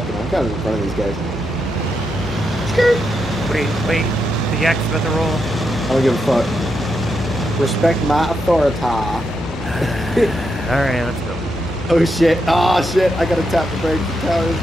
fucking, I'm kind of in front of these guys. Wait, wait. The yak's about to roll. I don't give a fuck. Respect my authority. Alright, let's go. Oh shit. Oh shit. I gotta tap the brake towers.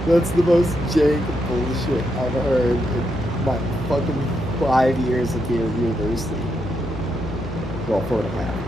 That's the most jank bullshit I've heard in my fucking five years at the university. Well, four and a half.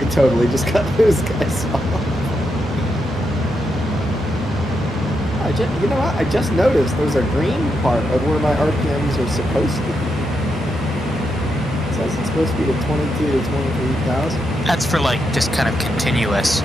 We totally just cut those guys off. I just, you know what? I just noticed there's a green part of where my RPMs are supposed to be. It says it's supposed to be the 22 to 23,000. That's for like just kind of continuous.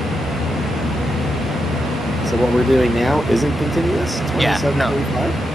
So what we're doing now isn't continuous? Yeah, no. 27.35?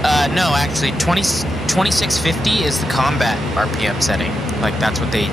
Uh, no, actually, 20, 2650 is the combat RPM setting. Like that's what they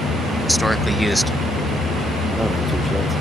historically used. Oh, two shits.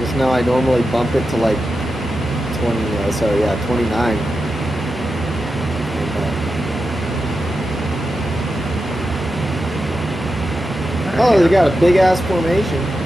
Just now I normally bump it to like 20, uh, sorry, yeah, 29. Oh, they got a big ass formation.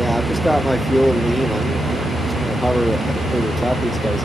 Yeah, I've just got my fuel and lean. I'm just gonna hover over the top of these guys.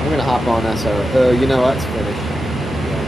I'm gonna hop on SR. Uh, you know what? It's finished. Yeah.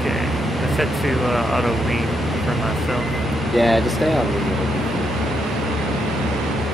Okay. I set to uh, auto lean for myself. Yeah, just stay on lean.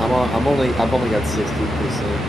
I'm on. I'm only. I've only got sixty percent.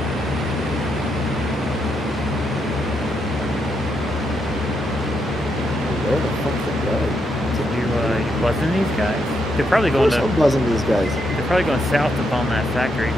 Where the fuck they go? You, uh, you buzzing these guys? They're probably going to. Buzzing these guys. They're probably going south to bomb that factory.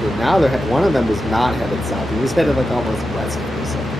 Dude, now they're one of them is not headed south. He was headed like almost west for a second.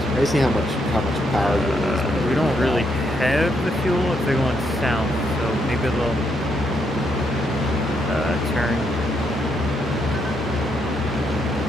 It's crazy how much how much power. Uh, we don't really have the fuel if they're going south, so maybe they'll uh, turn.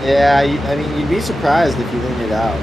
Yeah, I mean, you'd be surprised if you lean it out.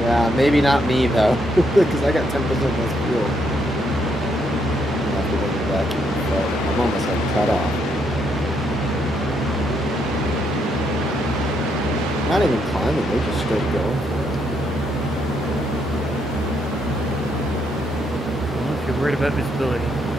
Yeah, maybe not me though, because I got 10% less fuel. I'm have to that, but I'm almost like cut off. Not even climbing, they're just straight going. Well, if you're worried about visibility.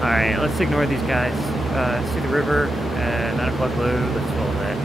Alright, let's ignore these guys. Uh, see the river at 9 o'clock low. Let's follow that.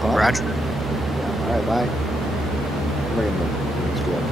Huh? Roger. Yeah, alright, bye. I'm bringing the the screw up.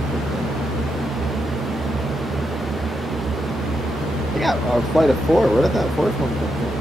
They got our flight of four. Where did that fourth one come from?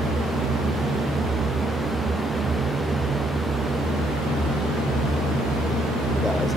Guys.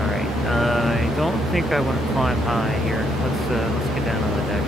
Alright, uh, I don't think I want to climb high here. Let's, uh, let's get down on the deck.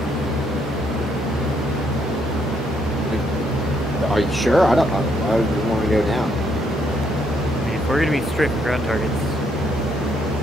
Are you sure? I don't. I, I want to go down. I mean, if we're going to be straight for ground targets.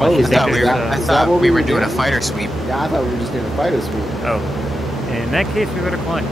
Oh, is I think thought we were, uh, I is that what we we were were doing a fighter sweep. Yeah, I thought we were just doing a fighter sweep. Oh. In that case, we better climb.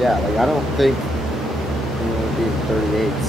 Yeah, like I don't think we want to be in 38s.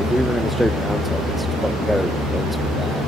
If we were in a straight ground targets, it's probably better than those with that.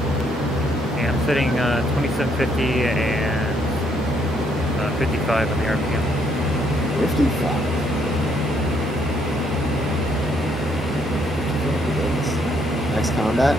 Yeah, I'm setting uh, 2750 and uh, 55 on the RPM. 55. Nice combat.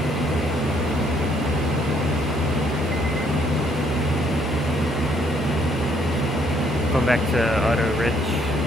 Going back to Auto Rich.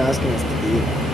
asking us to do that.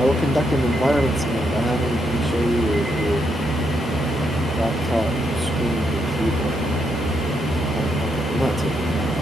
I will conduct an environment scan by having to show you your, your laptop screen and keyboard. I'm not taking that.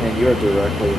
And you're directly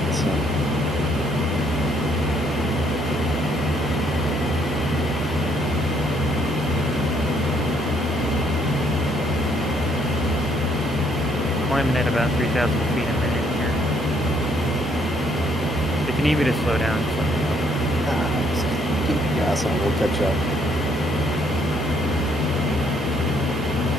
need me to slow down, just let me. Ah, just keep the gas on. We'll catch up.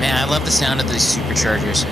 Man, I love the sound of these superchargers.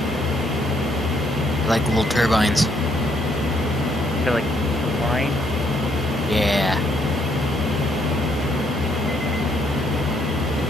Like little turbines. I feel like the line. Yeah.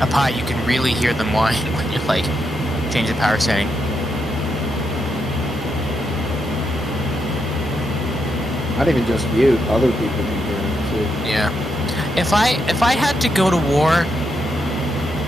Up high, you can really hear them whine when you like change the power setting. Not even just you. Other people can hear it too. Yeah. If I if I had to go to war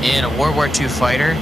in a World War II fighter,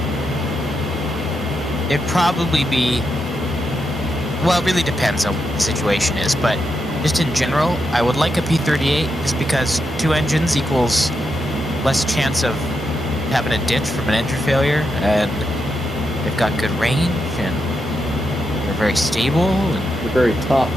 it'd probably be well, it really depends on what the situation is, but just in general, I would like a P-38 just because two engines equals less chance of having a ditch from an engine failure, and they've got good range, and they're very stable, and They're very tough.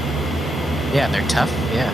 yeah, they're tough. Yeah.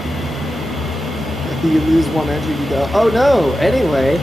If You lose one engine, you go, oh no! Anyway. I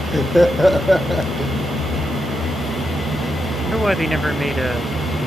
wonder why they never made a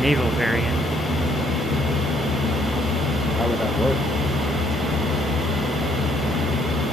naval variant. How would that work?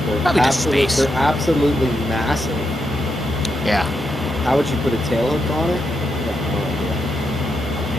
They're Probably just space. They're absolutely massive. Yeah. How would you put a tail hook on it? I have no idea.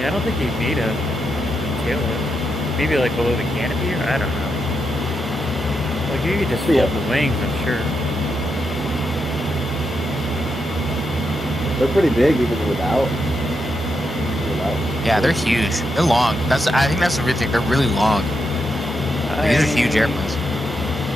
Yeah, I don't think they need a tail hook. Maybe like below the canopy, or I don't know. Like you could just Yeah. fold the wings, I'm sure. They're pretty big even without. without. Yeah, they're huge. They're long. That's I think that's the real thing. They're really long. Like, these are huge airplanes.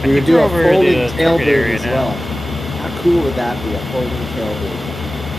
We would do a over folding tail circuit boom area as now. well. How cool would that be? A folding tail boom.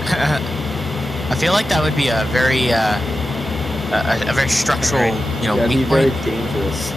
I feel like that would be a very uh, a, a very structural, you know, That'd be weak very point. dangerous.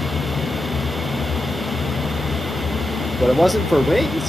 But it wasn't for wings.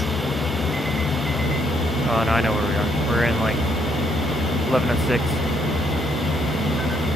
Oh no, I know where we are. We're in like eleven 1106.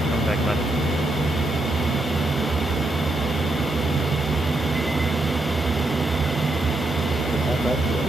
Come back left.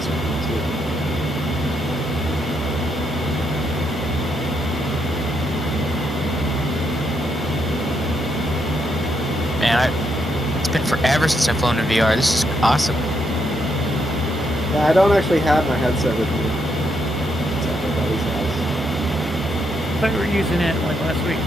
That feels right, too. Man, I, it's been forever since I've flown in VR. This is awesome. Yeah, I don't actually have my headset with me. It's at my buddy's house. I thought we were using it like last week.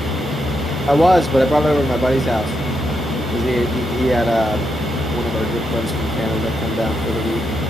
I was, but I brought it over to my buddy's house. Cause he, he, he had uh, one of our good friends from Canada come down for the week.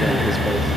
Stay at his place.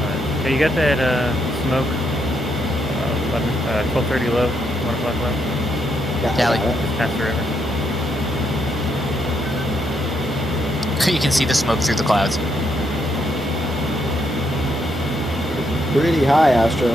But, hey, you got that uh, smoke? Uh, 11, uh, 12:30 low, 1 o'clock low. Yeah, I Yeah, like- got it. Just past the river. You can see the smoke through the clouds. Pretty high, Astro.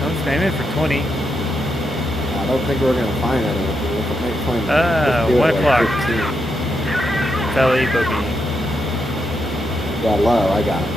I was aiming for 20. I don't think we're gonna find anything. We can make fun. Ah, let's do it one o'clock. 15. Valley Bogey. Yeah, low. I got it.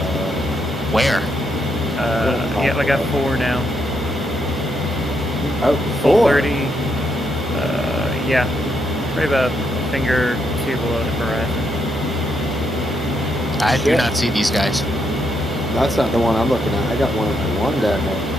Uh, Where? Uh, yeah, I got four now. oh, Full 30. Uh, yeah. Right about finger two below the horizon. I do not see these guys. That's not the one I'm looking at. I got one at one down there.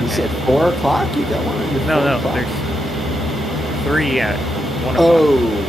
You Okay. Said four o'clock? You got one at your No, four no, o'clock? there's three at one o'clock. Oh,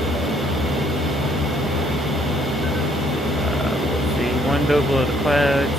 Uh, let's see, one boat below the clouds.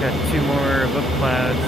Got two more above the clouds.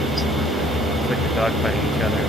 Looks like they're dogfighting each other.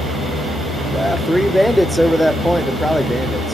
yeah, three bandits over that point. They're probably bandits.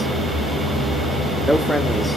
No friendlies.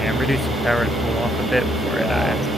Yeah, I'm reducing power to pull off a bit before it dies.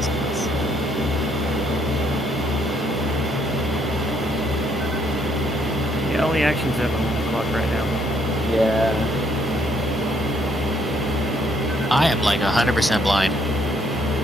Only action's at 11 o'clock right now. Yeah. I am like 100% blind.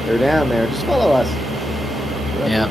They're down there. Just follow us. Yeah.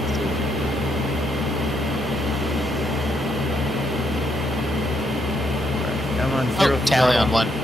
Come on. Oh, tally on one.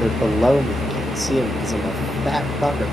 They're below me. I can't see them because I'm a fat fucker.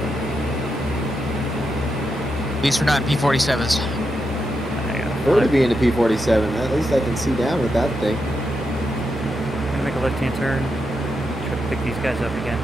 At least we're not in P47s. Hang on. Prefer to be in the P47. At least I can see down with that thing. I'm gonna make a left-hand turn. Try to pick these guys up again.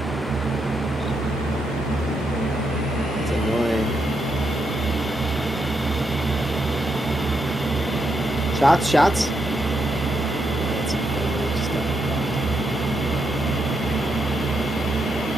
It's annoying. Shots, shots. That's just got fucked.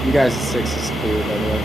You guys' six is clear, by the way.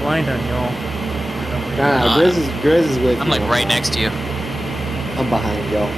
Blind on y'all. Nah, Grizz is Grizz is with I'm you. like right next to you. I'm behind y'all.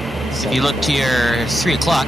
If you look to your 3 o'clock.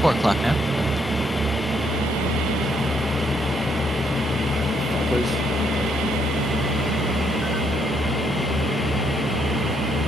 4 o'clock now. Fuckers.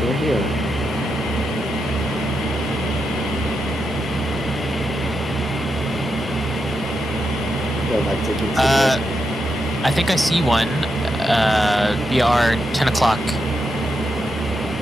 We're here. Go like to continue. Uh, I think I see one. Uh, BR 10 o'clock,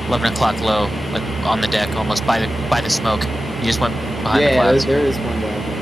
11 o'clock low, like on the deck, almost by the by the smoke. You just went behind the yeah, there, clouds. there is one down there.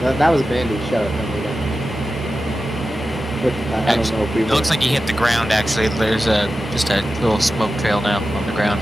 That, that was Bandit. Shut up, don't do that. But I, I don't know if we It looks like he hit the ground. Actually, there's a just a little smoke trail now the ground.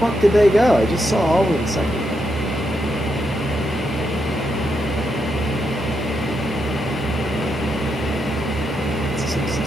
fuck did they go? I just saw all of them a second. It's 16.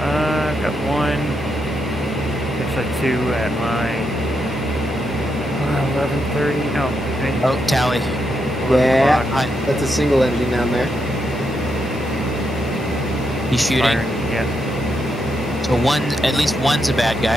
Uh, I've got one. Actually, two at my uh, 11:30. No, I Oh, tally. Yeah. o'clock. Hi. That's a single engine down there. He's shooting. Firing, Yeah. So one, at least one's a bad guy.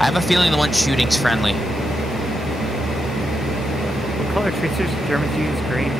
I have a feeling the one shooting's friendly. What color tracers do Germans use? Green.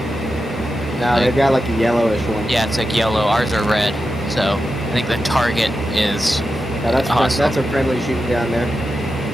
No, Like- they've got like a yellowish one. Yeah, it's like yellow. Ours are red. So I think the target is Yeah, that's Awesome. that's a friendly shooting down there.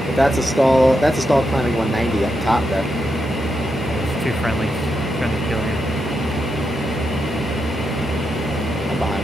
But that's a stall. That's a stall climbing 190 up top there. It's two friendly. Trying to kill you.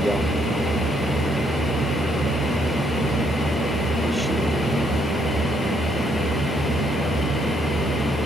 I'm.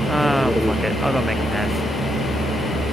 Oh, fuck it. I'll go make a pass.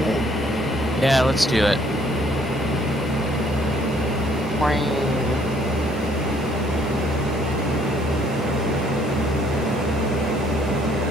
Okay. yeah. Let's do it.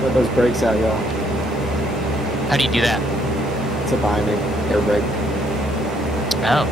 Put those brakes out, y'all. How do you do that? It's a binding air brake. Oh,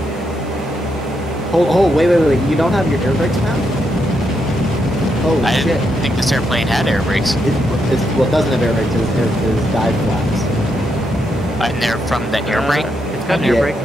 Hold, hold, wait, wait, wait. You don't have your air brakes now? Holy I shit! didn't think this airplane had air brakes. It, it's, well, it doesn't have air brakes. It's, it's, it's dive flaps. And they're from the air Uh, brake. It's got an air Yeah. brake.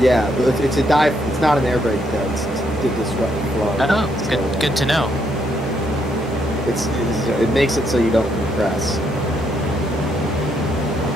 Yeah, it's, it's a dive. It's not an air brake though. It's, it's to disrupt the flow. Oh, So good, good to know. It's, it's it makes it so you don't compress.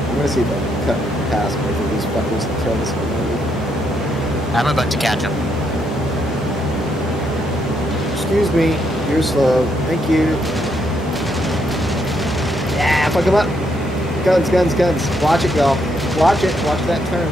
I'm gonna see if I can cut past both of these fuckers and kill this one. I'm about to catch him. Excuse me, you're slow. Thank you. Yeah, fuck him up. Guns, guns, guns. Watch it, y'all. Watch it. Watch that turn.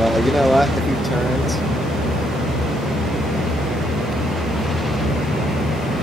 Well, you know what? If he turns,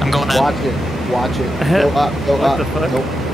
I'm going up. watch it. Watch it. Go up. Go What up. the fuck? Nope.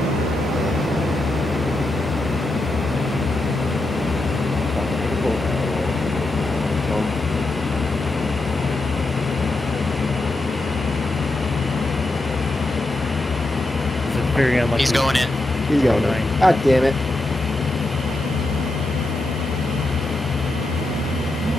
Very unlucky. He's going in. He's going. in. God damn it.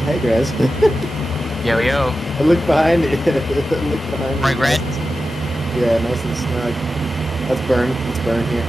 Hey, Grizz. Yo yo. I look behind it. I look behind Right you. red. Yeah, nice and snug. Let's burn. Let's burn here.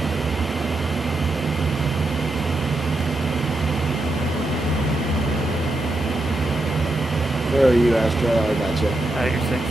Where are you, Astro? I got you. Uh, you're six.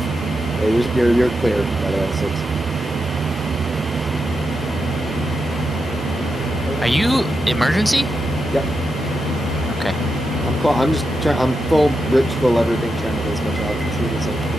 Yeah, you're, you're, you're clear, by the way, six. Are you emergency? Yep. Okay. I'm call, I'm just trying. I'm full, rich, full everything, trying to get as much altitude as I can.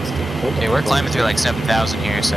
Just get pulled Okay, we're climbing through like 7,000 here, so.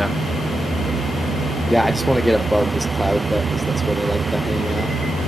Yeah, I just want to get above this cloud because that's where they like to hang out.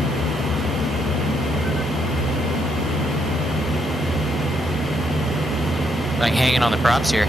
Like hanging on the props here.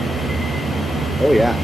Oh yeah.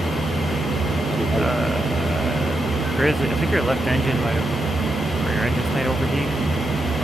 Uh, Grizzly, I think your left engine might have, or your engines might overheat,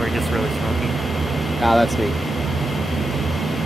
or just really smoky. ah, that's me.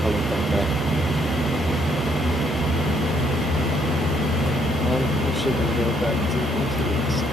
I'll look that back. Um, I'm actually gonna go back to the continuous.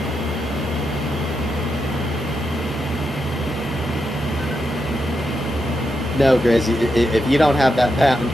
No, Grizz, if you don't have that pound,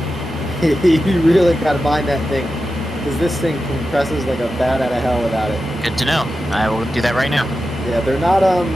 you really gotta mind that thing. Because this thing compresses like a bat out of hell without it. Good to know. I will do that right now. Yeah, they're not um,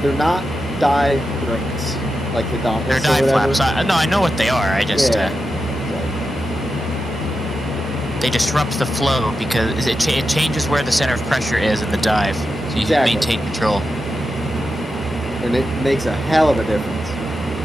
they're not dive brakes like the They're Dauntless or dive flaps. I, no, I know what they are. I just Yeah. uh, they disrupt the flow because it, cha- it changes where the center of pressure is in the dive, so you Exactly. maintain control. and it makes a hell of a difference.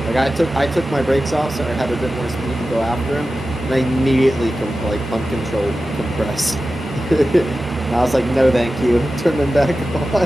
Like I took I took my brakes off so I had a bit more speed to go after him, and I immediately com- like uncontrolled compressed. and I was like, no, thank you. Turn them back on.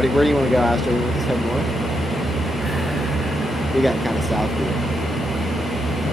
Do, where do you want to go, Astro? You want to head north? We got kind of south here.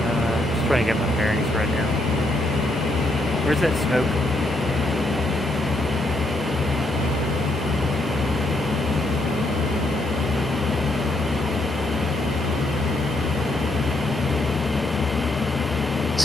Uh, just trying to get my bearings right now. Where's that smoke?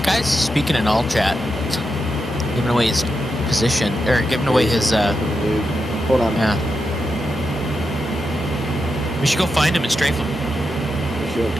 Guy's speaking in all chat, giving away his position or giving away his. uh Hold on. Yeah. We should go find him and strafe him. We should.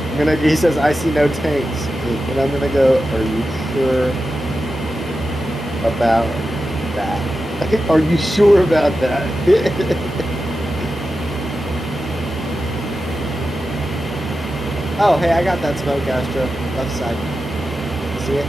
I'm gonna. He says, "I see no tanks," and I'm gonna go. Are you sure about that? Are you sure about that? oh, hey, I got that smoke, Astro. Left side. See it?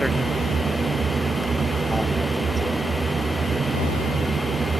Certain. Oh,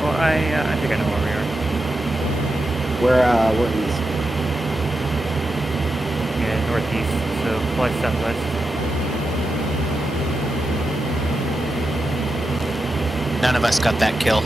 Well, I uh, I think I know where we are. Where, uh, where he's. Yeah, northeast. So fly southwest. None of us got that kill.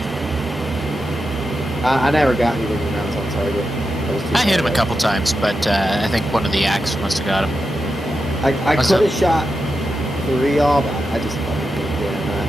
I, I never got any rounds on target. I, was too I hit him a couple times, but uh, I think one of the axe must have got him. I, I could have shot three all, but I just fucking didn't get him.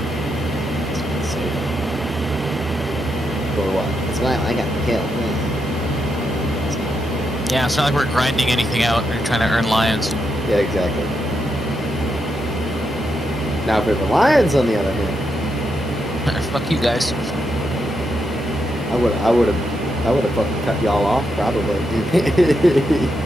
It's been safe. For what? It's not I got the kill. Yeah. It's not- Yeah, it's not like we're grinding anything out and trying to earn lions. Yeah, exactly. Now, for the lions, on the other hand, Fuck you guys. I would, I would have, I would have fucking cut y'all off probably.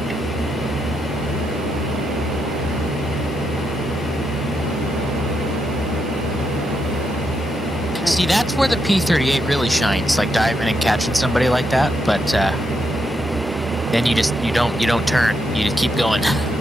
See, that's where the P38 really shines, like diving and catching somebody like that. But uh, then you just you don't you don't turn. You just keep going.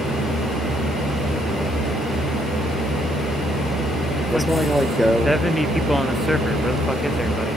Just want to like go. 70 people on the server. Where the fuck is everybody?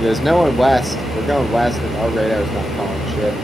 There's no one west. We're going west, and our radar's not calling shit.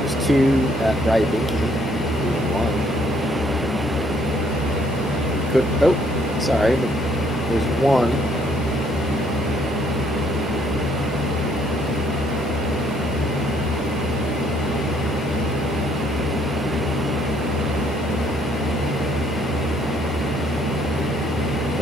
There's two at right Binky. One. Could. Oh, sorry. But there's one.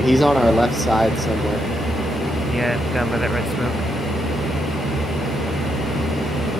He's on our left side somewhere. Yeah, down by that red smoke.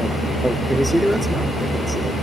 Oh, oh can you see the red smoke? I can see it.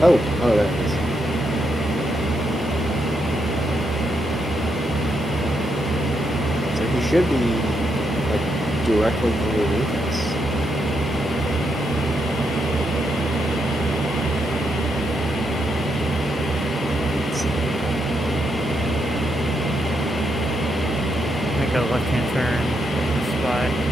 Oh,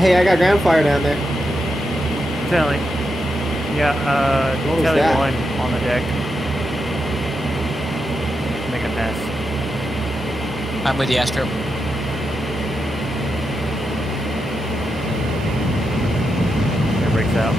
hey, I got ground fire down there. Tele. Yeah, uh, What was that? one on the deck. Make a pass. I'm with the Astro. It breaks out.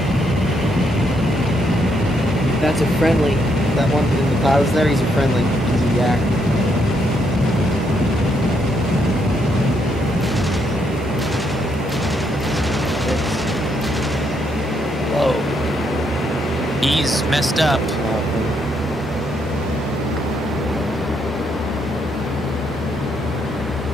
That's a friendly. That one in the clouds there, he's a friendly. He's a yak. Whoa. He's messed up.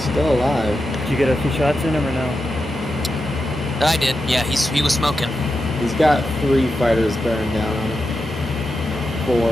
Still alive. Did you get a few shots in him or no? I did. Yeah, he's he was smoking. He's got three fighters bearing down on him. Four.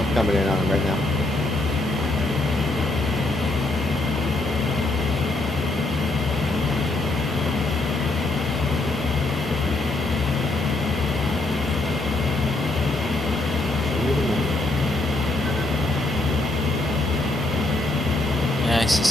I'm coming in on him right now.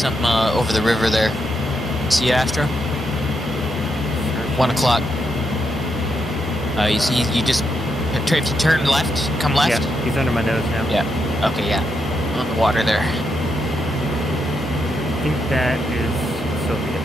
Something uh, over the river there. See it, Astro? One o'clock. Uh, you see, you just if you turn left, come left. Yeah, he's under my nose now. Yeah. Okay, yeah. On the water there. I think that is Soviet.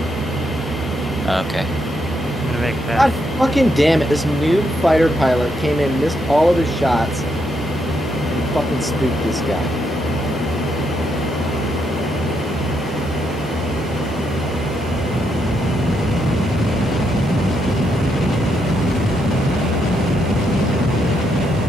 Okay. I'm gonna make a God fucking damn it, this new fighter pilot came in, missed all of his shots, and fucking spooked this guy.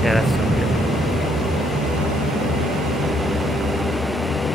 Yeah, that's Soviet.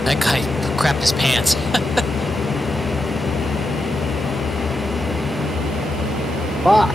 That guy crapped his pants. Fuck!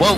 Whoa!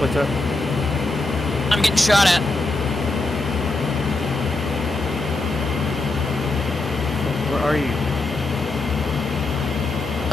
What's up? I'm getting shot at. Where are you?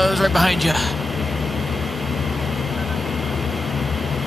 I was right behind you.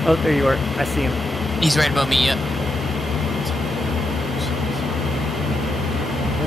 Oh, there you are. I see him. He's right above me. Yeah.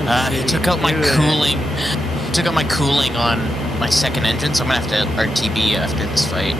Uh, he took out my cooling. Took out my cooling on my second engine, so I'm gonna have to RTB after this fight.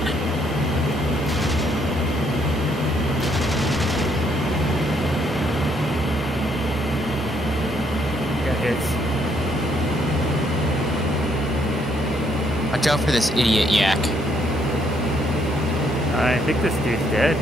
Got hits. Watch out for this idiot yak. I think this dude's dead.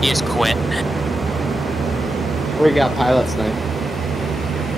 He just quit. We got pilot snipe.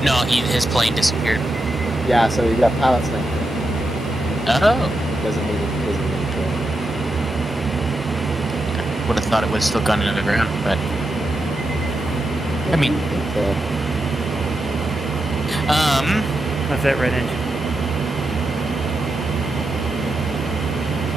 No, he, his plane disappeared. Yeah, so we got pilot snipe. Oh. Doesn't mean it doesn't mean it. Would have thought it was still gunning to the ground, but I mean- uh, um, How's that red engine?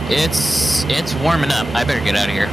it's it's warming up. I better get out of here.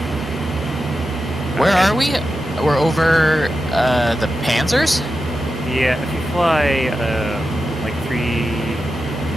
Where Alright. are we? We're over uh, the Panzers. Yeah, if you fly uh, like three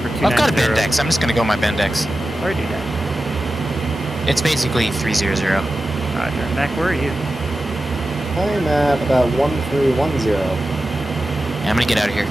or two. I've got a Bendix. I'm just gonna go my Bendix. Already do that. It's basically 300. Roger. Mack, where are you? I'm at about 1310. Yeah, I'm gonna get out of here.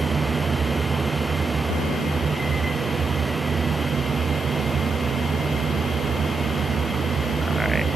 Alright.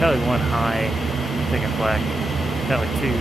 Tally 1 high. Taking flag. Probably 2.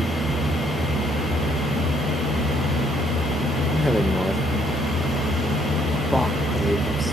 I'm heading north. Fuck. Abrams.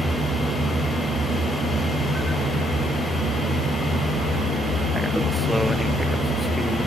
I got a little slow. I need to pick up some speed.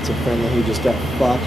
It's a friendly who just got fucked.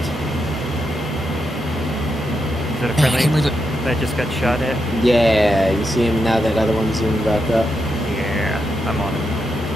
Is that a Man, friendly can't that just got shot at? Yeah, you see him now. That other one's zooming back up. Yeah, I'm on it.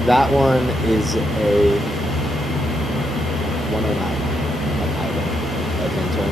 That one is a 109 on highway. Hand turn.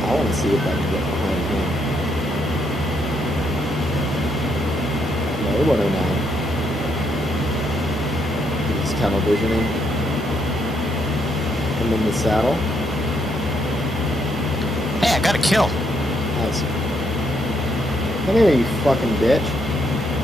I want to see if I can get behind him. No, 109. He's tunnel visioning. I'm in the saddle. Hey, I got a kill. Nice. Come here, you fucking bitch.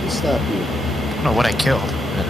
Who stopped you? I don't know what I killed. but-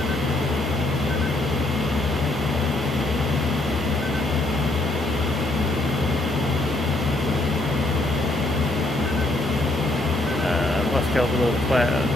Uh, lost trail below the clouds.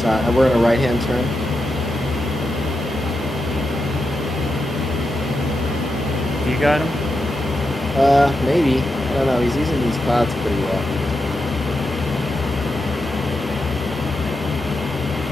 Sorry, we're in a right hand turn. You got him? Uh, maybe. I don't know. He's using these clouds pretty well.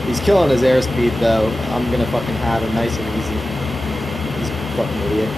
He's killing his airspeed though. I'm gonna fucking have him nice and easy. He's a fucking idiot.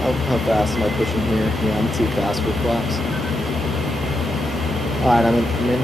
How, how fast am I pushing here? Yeah, I'm too fast for flaps. Alright, I'm in. I'm in.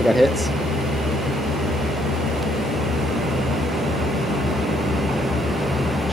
I got hits.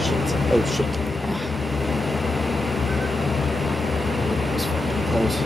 Shit. Oh shit. Ah. That was fucking close.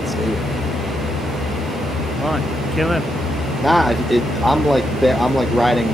Let's see. Come on, kill him. Nah, it, it, I'm like I'm like riding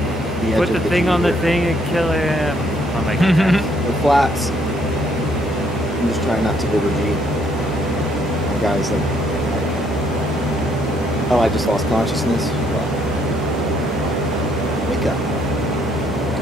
the edge Put of the thing on the thing and kill him. Oh my goodness. The flaps. I'm just trying not to overheat. My guy's like. Oh, I just lost consciousness. Wake up.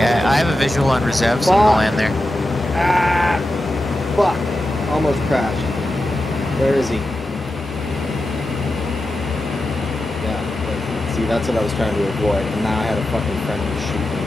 Yeah, I have a visual on reserves on Fuck. the land there. Ah! Fuck! Almost crashed. Where is he? Yeah. but- See, that's what I was trying to avoid, and now I had a fucking friend who shoot me.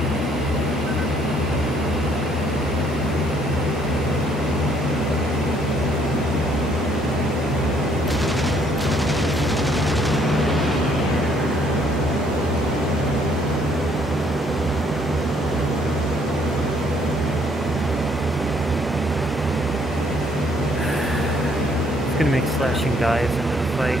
It's gonna make slashing dives into the fight.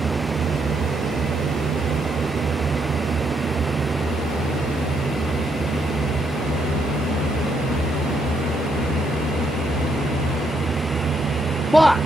Fuck!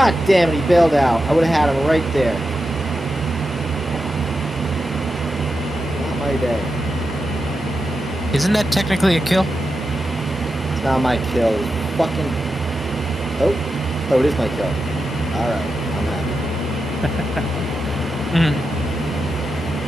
God damn it, he bailed out. I would have had him right there. Not my day. Isn't that technically a kill? It's not my kill. It's fucking. Oh, oh, it is my kill. All right, I'm happy. Mm.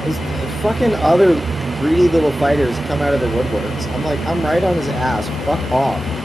These fucking other greedy little fighters come out of the woodworks. I'm like, I'm right on his ass. Fuck off.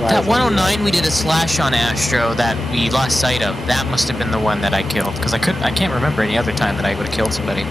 That 109 we did a slash on Astro that we lost sight of. That must have been the one that I killed because I could I can't remember any other time that I would have killed somebody.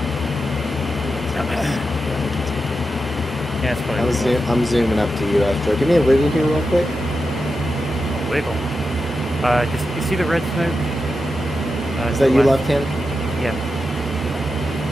Yeah, it's probably I'm, a zoom, I'm zooming up to you, Astro. Give me a wiggle here, real quick. wiggle. Uh, just you see the red smoke? Uh, Is that you left? left hand? Yeah.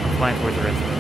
I'm flying towards the red smoke.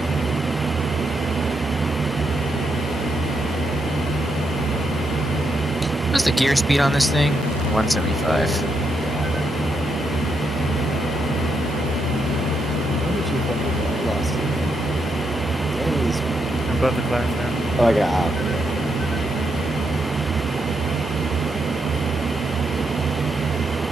What's the gear speed on this thing? 175. How did you fucking get lost? Damn these- I'm above the clouds now. Oh, I got out.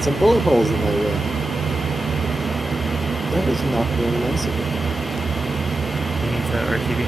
Some bullet holes in my way. That is not very nice of you. He needs the RTB.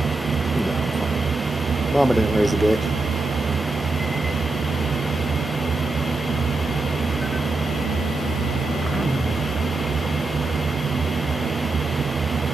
No. Mama didn't raise a bitch.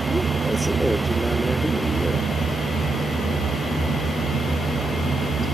Hmm. That's a little too down there. Who are you?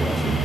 Watching.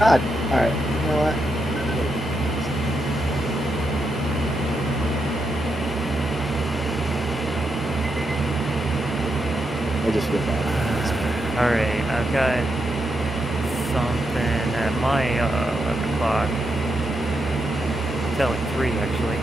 God. All right. You know what? I just feel bad. All right, I've got something at my uh, 11 o'clock. It's like 3 actually.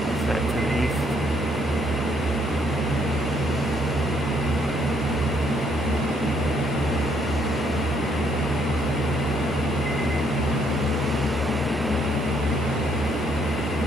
What's that to the east?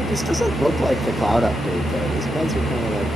This doesn't look like the cloud update though. These clouds are kind of like.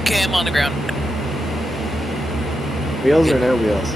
Okay, I'm on the ground. Wheels or no wheels?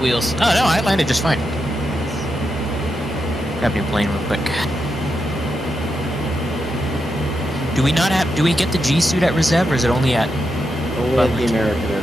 Wheels. Oh no, I landed just fine. Grab new plane real quick. Do we not have? Do we get the G suit at Reserve, or is it only at? Only at the American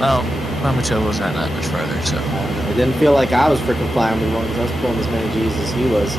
Air bases. Okay. Well, Mamatovo's not that much further, so. I. It didn't feel like I was freaking flying with one because I was pulling as many G's as he was.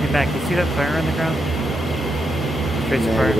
Hey, Mack, you see that fire on the ground? Trace of fire.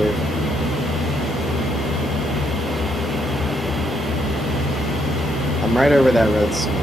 I'm right over that red smoke.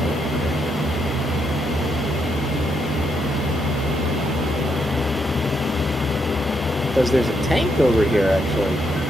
Because there's a tank over here, actually.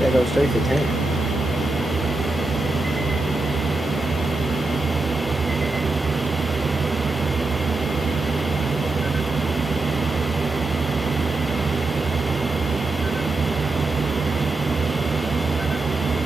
Yeah, go straight for tank.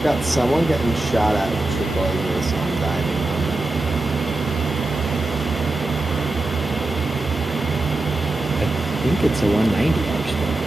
Got someone getting shot at in triple A so I'm diving on them. I think it's a 190 horsepower.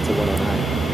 It's a 109.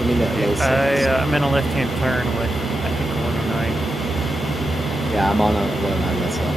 I mean, that low I, six. uh, I'm in a left-hand turn with, I think, a 109. Yeah, I'm on a 109 myself.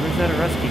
Where's that a Rusky?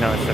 No, it's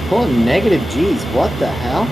a Negative G's. What the hell?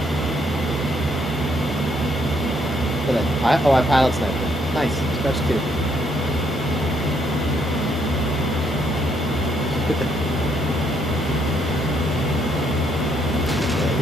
That. I, oh, I pilot sniped it. Nice. Scratch two.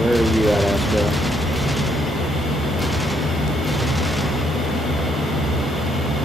Where are you at, Astro?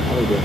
How are we doing?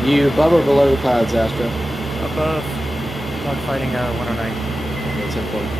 Oh. You above or below the clouds, Astro? Above. Dog fighting uh, 109. That's important.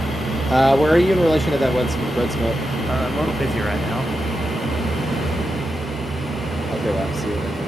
Uh, where are you in relation to that red, red smoke? Uh, I'm a little busy right now. I'll go out and see what I can.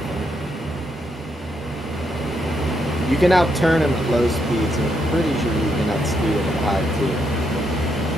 You can outturn him at low speeds, and I'm pretty sure you can outspeed him at high too.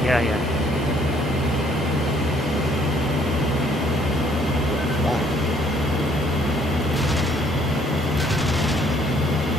Yeah, yeah.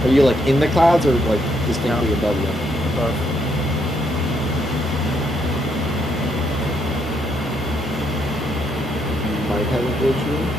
Are you like in the clouds or like distinctly No. above them? Above. You might have a visual.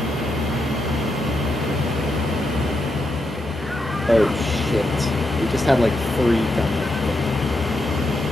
Oh shit. We just had like three coming.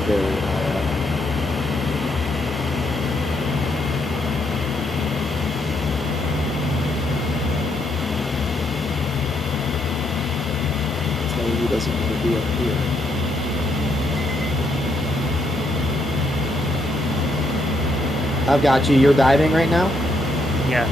Very high up. Tell you he doesn't want to be up here. I've got you. You're diving right now? Yeah.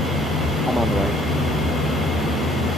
I'm on the right.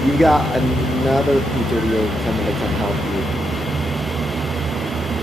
You got another P38 coming to come help you.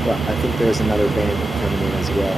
But I think there's another bandit coming in as well.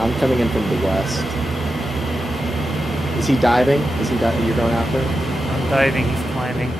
I'm coming in from the west. Is he diving? Is he diving? You're going after him? I'm diving, he's climbing.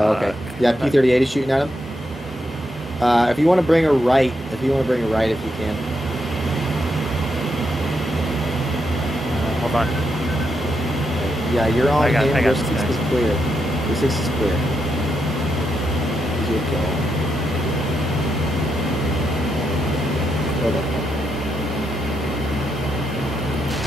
Oh, okay. Yeah, P38 is shooting at him. Uh, if you want to bring a right, if you want to bring a right, if you can. Uh, hold on. Yeah, you're on I got- him. I got Distance this is clear. Six is clear. Kill. Where the fuck?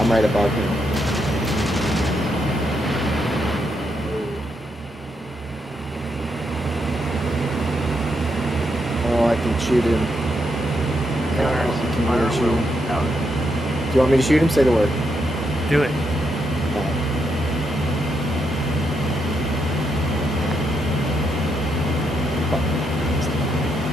I'm right above him. Oh, I can shoot him. I can really shoot him. Do you want me to shoot him? Say the word. Do it. Alright. Fuck.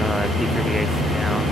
Uh, P-38's down.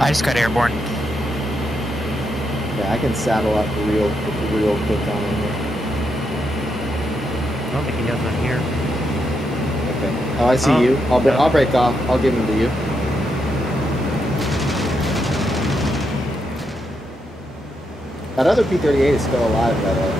I just got airborne. Yeah, I can saddle up real, real quick on him. Don't think he knows I'm here. Okay. Oh, I see Oh, you. I'll, be. I'll break off. I'll give him to you. That other P-38 is still alive, by the way.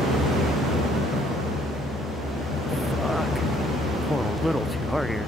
Fuck. Pulling a little too hard here.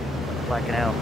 Blacking out.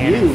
I'm out of Got you.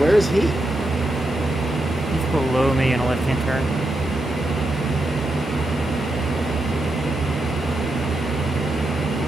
Where is he? He's below me in a left-hand turn.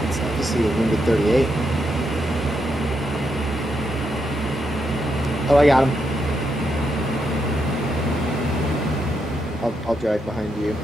It's obviously a wounded 38. Oh, I got him. I'll, I'll drive behind you.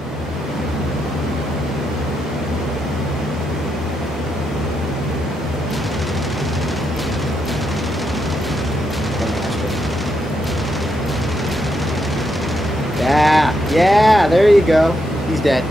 Yeah, yeah, there you go. He's dead.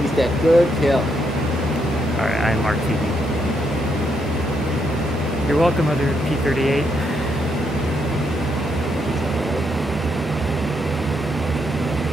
He's dead. Good kill. Alright, I'm RTB. You're welcome, other P-38.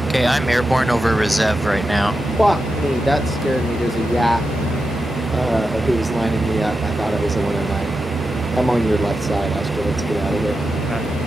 Okay, I'm airborne over Reserve right now. Fuck me, that scared me. There's a yak uh, who was lining me up. I thought it was a one of mine. I'm on your left side, Astro. Let's get out of here.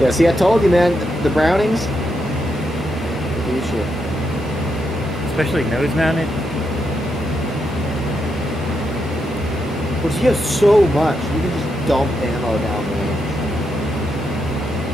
Yeah, see, I told you, man. The, the Brownings. Especially nose-mounted. Which you have so much. You can just dump ammo down range.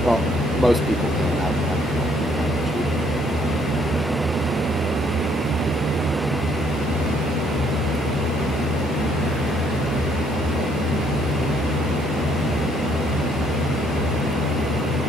Well, most people can. I, I,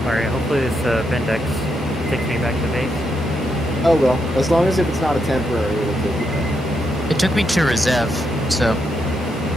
Alright, hopefully this uh, Bendix takes me back to base. oh well, as long as if it's not a temporary, it'll take you back. It took me to Reserve, so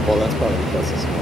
Well, that's probably the closest one.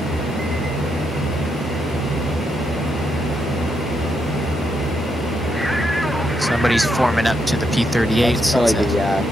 somebody's forming up to the P-38. That's probably the yak.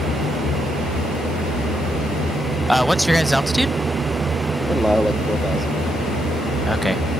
Uh, what's your guys' altitude? Pretty low, like 4,000. Okay.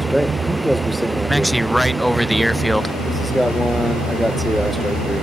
It's great. Who goes for sitting I'm actually right over the airfield. This has got one. I got two. I strike three.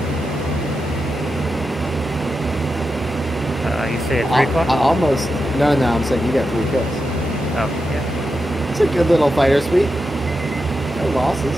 Uh, you say at 3 I, o'clock? I almost. No, no. I'm saying you got three kills. oh, yeah. It's a good little fighter suite. No losses.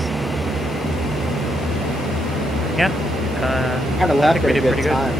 Yeah. Uh, Kind of I left think we at a did good pretty good. time.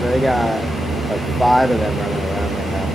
So they got like five of them running around right now.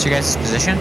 What's your guys' position?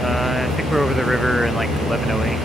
Uh, I think we're over the river in like 1108.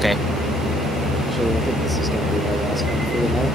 Okay. Actually, I think this is going to be my last one for the night.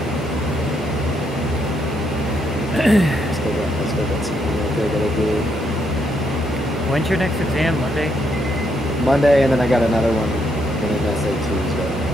still got, I still got some homework I gotta do. When's your next exam? Monday? Monday, and then I got another one in an SAT as well.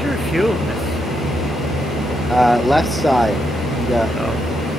Where's your fuel in this? Uh, left side. You got Oh,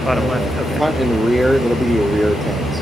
bottom uh, left. Okay. front and rear. It'll be your rear tanks.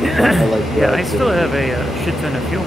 Like yeah, I still have a uh, shit ton of fuel.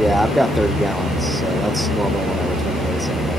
Yeah, I've got 30 gallons, so that's normal when I return to base anyway.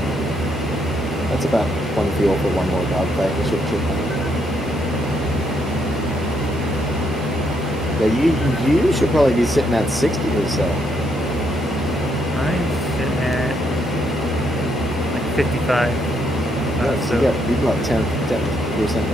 That's about one fuel for one more dogfight. We should chip. Yeah, you you should probably be sitting at 60 or so. I'm sitting at like 55. Uh, Yeah, so so you got you got 10 percent.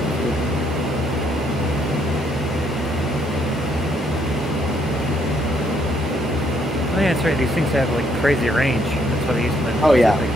Oh yeah, that's right. These things have like crazy range. That's why they use them. in Oh, yeah. specific-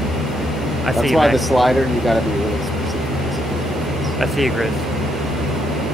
I That's see you, why the slider you got to be really specific. I see you, Grizz.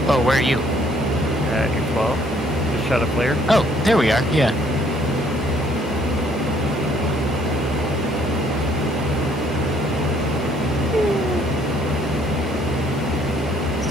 Oh, where are you? Uh, you're 12. Just shot a player. Oh, there we are. Yeah.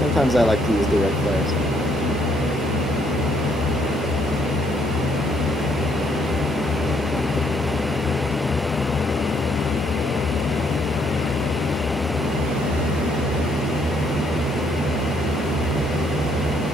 Sometimes I like to use direct flares.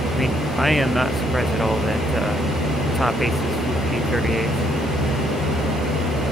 I mean, I am not surprised at all that uh, top aces flew P-38s.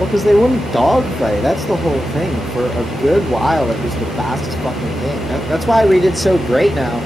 Well, because they wouldn't dogfight. That's the whole thing. For a good while, it was the fastest fucking thing. That, that's why we did so great now.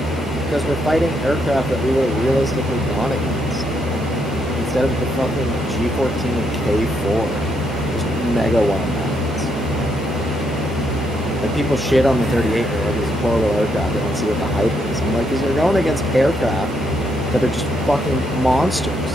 Because we're fighting aircraft that we have realistically gone against. Instead of the fucking G-14 and K-4. Just mega one mountains. And people shit on the 38 they're like, it's a horrible aircraft. They don't see what the hype is. I'm like, because you're going against aircraft that are just fucking monsters.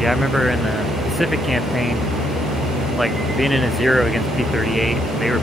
Yeah, I remember in the Pacific campaign, like being in a zero against P-38, they were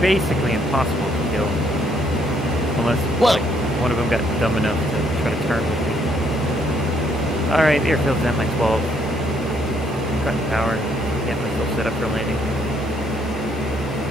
basically impossible to kill, unless Well- like one of them got dumb enough to try to turn with me. All right, the airfield's at my 12. Cutting power. Get myself set up for landing.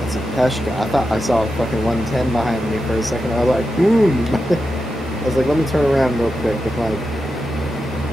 That's a Peshka. I thought I saw a fucking 110 behind me for a second. I was like, boom. Hmm. I was like, let me turn around real quick with my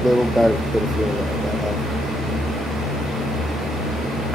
little better bit of fuel that I have.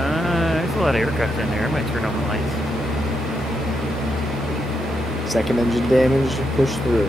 Uh, there's a lot of aircraft in there. I might turn on the lights. Second engine damage, push through.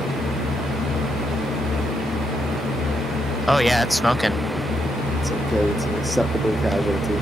Oh yeah, it's smoking. It's okay. It's an acceptable casualty.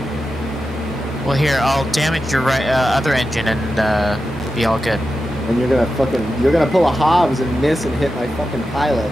Well, here I'll damage your right uh, other engine and uh, be all good. And you're gonna fucking, you're gonna pull a Hobbs and miss and hit my fucking pilot.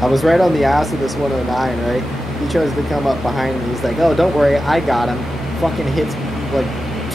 I was right on the ass of this 109, right? He chose to come up behind me. He's like, oh, don't worry, I got him. Fucking hits like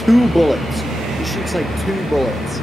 two bullets. He shoots like two bullets.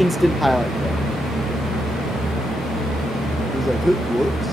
Instant pilot kill. He's like, "Who- whoops.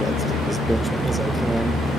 Let's get this bitch as I can.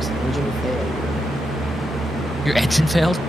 The engine failure? Your engine failed?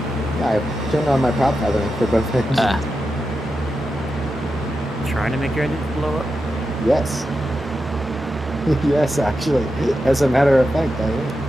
Yeah, I turned on my prop feathering for both engines. Uh, Trying to make your engine blow up. Yes. yes, actually. As a matter of fact, I am.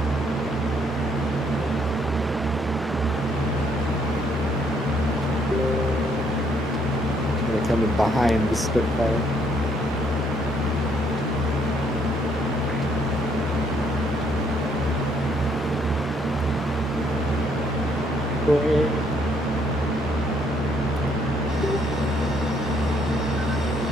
Gonna come behind the Spitfire.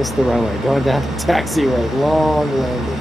Missed the runway. Going down the taxiway. Long landing.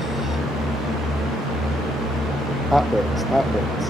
Hot brakes. Hot brakes.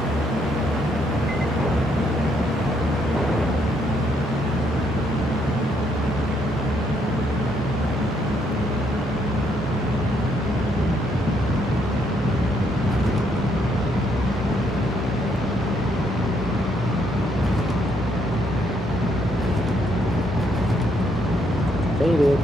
Made it.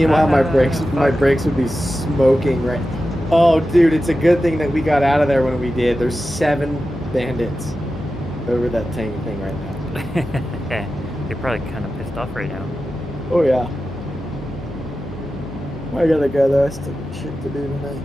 Meanwhile, my brakes my brakes would be smoking right. Oh, dude, it's a good thing that we got out of there when we did. There's seven bandits over that tank thing right now. They're probably kind of pissed off right now. Oh yeah. I gotta go though. I still got shit to do tonight.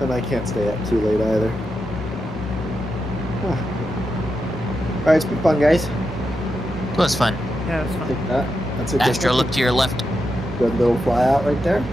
And I can't stay up too late either. All right, it's been fun, guys. it was fun. Yeah, it's fine. Take that. That's a Astro, look to your left. good little fly out right there.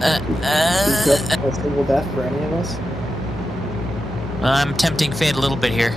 Uh, uh, a single death for any of us? I'm tempting fate a little bit here.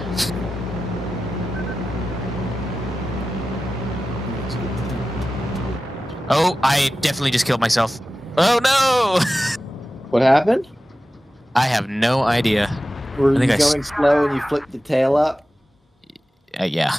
Oh, I definitely just killed myself. Oh no! What happened? I have no idea. Were I you think I going slow and you flipped the tail up? Uh, yeah.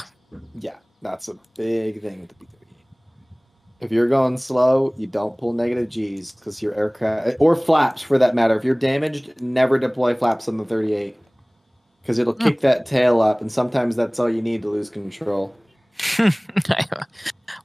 Yeah, that's a big thing with the P-38. If you're going slow, you don't pull negative G's because your aircraft or flaps for that matter. If you're damaged, never deploy flaps on the 38 because it'll Hmm. kick that tail up, and sometimes that's all you need to lose control.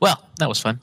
well, that was fun.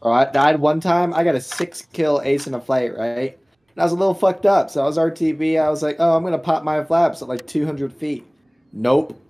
Or I died one time. I got a six kill ace in a flight, right? And I was a little fucked up. So I was RTB. I was like, oh, I'm gonna pop my flaps at like 200 feet. Nope.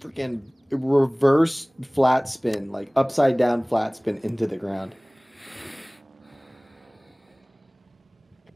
Freaking reverse flat spin, like upside down flat spin into the ground.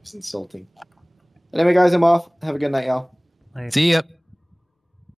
It's insulting. Anyway, guys, I'm off. Have a good night, y'all. Like, See ya.